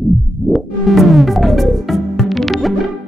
Miss new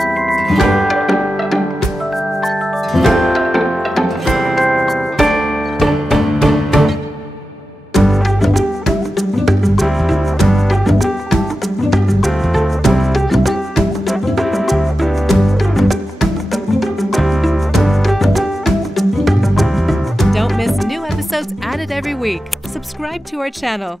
episodes added every week. Subscribe to our channel.